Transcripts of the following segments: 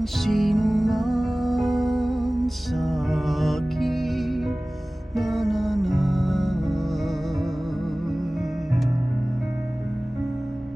Walang sino man sa akin nananang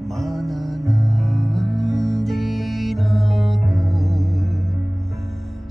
Mananang din ako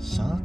sa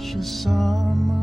She saw my